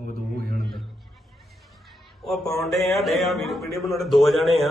ਉਹ ਦੋ ਹੋ ਗਏ ਹੁਣ ਅੰਦਰ। ਉਹ ਪਾਉਂਦੇ ਆ ਡੇ ਆ ਵੀਡੀਓ ਵੀਡੀਓ ਬਣਾਉਣੇ ਦੋ ਜਣੇ ਆ।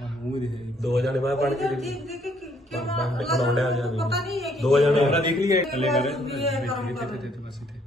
ਆ ਮੂੰਹ ਦੋ ਜਣੇ ਮੈਂ ਬਣ ਕੇ ਦੇਖ। ਦੇਖ ਕੇ ਕਿ- ਕਿਉਂ ਬਣਾਉਂਦੇ ਆ ਜੀ ਪਤਾ ਨਹੀਂ ਹੈ ਕਿ ਦੋ ਜਣੇ ਕੈਮਰਾ ਦੇਖ ਲਈਏ ਥੱਲੇ ਕਰ ਕਰ ਇੱਥੇ ਇੱਥੇ ਬਸ ਇੱਥੇ।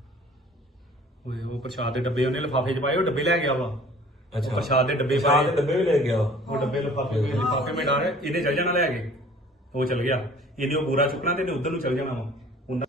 ਓਏ ਉਹ ਪ੍ਰਸ਼ਾਦ ਦੇ ਡੱਬੇ ਉਹਨੇ ਲਿਫਾਫੇ 'ਚ ਪਾਏ ਉਹ ਡੱਬੇ ਲੈ ਗਿਆ ਵਾ। ਪ੍ਰਸ਼ਾਦ ਦੇ ਡੱਬੇ ਪ੍ਰਸ਼ਾਦ ਪਾਏ। ਦੇ ਡੱਬੇ ਵੀ ਲੈ ਗਿਆ। ਉਹ ਡੱਬੇ ਲਿਫਾਫੇ ਵਿੱਚ ਲਿਫਾਫੇ ਵਿੱਚ ਡਾਲੇ ਇਹਨੇ ਚੱਲ ਜਾਣਾ ਲੈ ਕੇ ਉਹ ਚੱਲ ਗਿਆ। ਇਹਨੇ ਉਹ ਬੋਰਾ ਚੁੱਕਣਾ ਤੇ ਇਹਨੇ ਉਧਰ ਨੂੰ ਚੱਲ ਜਾਣਾ ਵਾ। ਉਹਨਾਂ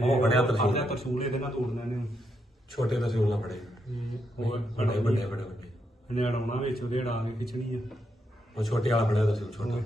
ਉਹ ਫੜਿਆ ਤਰਸ਼ੂਲ। ਫੜਿਆ ਤਰਸ਼ੂਲ ਇਹਦੇ ਨਾਲ ਤੋੜਨਾ ਇਹਨੇ ਛੋਟੇ ਦਾ ਸਿਉਲਾ ਫੜੇ ਉਹ ਵੱਡੇ ਵੱਡੇ ਵੱਡੇ ਵੱਡੇ। ਇਹਨੇ ਅੜਾਉਣਾ ਵਿੱਚ ਉਹਦੇ ਅੜਾ ਕੇ ਖਿੱਚਣੀ ਆ। ਉਹ ਛੋਟੇ ਵਾਲਾ ਫੜਿਆ ਦਾ ਛੋਟਾ।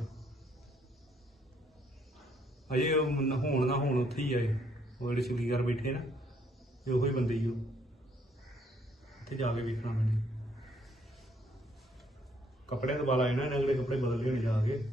ਅਜੇ ਉਹ ਨ- ਹੋਣ ਨਾ ਹੋਣ ਉੱਥੇ ਹੀ ਆਏ ਉਹ ਜਿਹੜੇ ਚੰਡੀਗੜ੍ਹ ਬੈਠੇ ਨਾ ਇਹ ਉਹੀ ਬੰਦੇ ਹੀ ਉਹ। ਉੱਥੇ ਜਾ ਕੇ ਵੇਖਣਾ ਮੈਨੂੰ ਕੱਪੜੇ ਤੋਂ ਬਾਲਾ ਇਹਨਾਂ ਨੇ ਅਗਲੇ ਕੱਪੜੇ ਬਦਲ ਲਿਆਣੇ ਜਾ ਕੇ।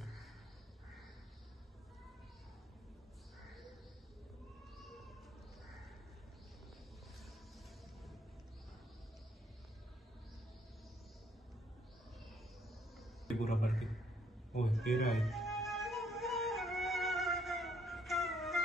ਇਹ ਪੂਰਾ ਫੜ ਕੇ ਉਹ ਫੇਰ ਆਏ।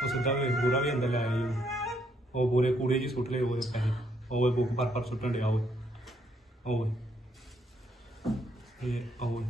ਉਹ ਸਿੱਧਾ ਵੀ ਬੂਰਾ ਵੀ ਅੰਦਰ ਲੈ ਆਈ ਉਹ। ਬੂਰੇ ਕੂੜੇ ਜੀ ਸੁੱਟ ਲਏ ਉਹਦੇ ਪੈਸੇ। ਉਹ ਬੁੱਕ ਪਰ ਪਰ ਸੁੱਟਣ ਡਿਆ ਉਹ। ਉਹ ਇਹ ਉਹ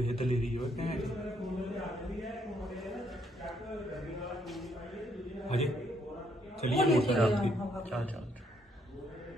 ਇਹ ਦਲੇਰੀ ਹੋ ਕਹਿ ਅਜੇ ਚਲਿਏ ਮੋਟਰ ਚੱਲ ਚੱਲ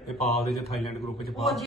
ਇਹ ਪਾ ਦੇ ਚ ਥਾਈਲੈਂਡ ਗਰੁੱਪ ਚ ਪਾ।